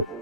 Bye.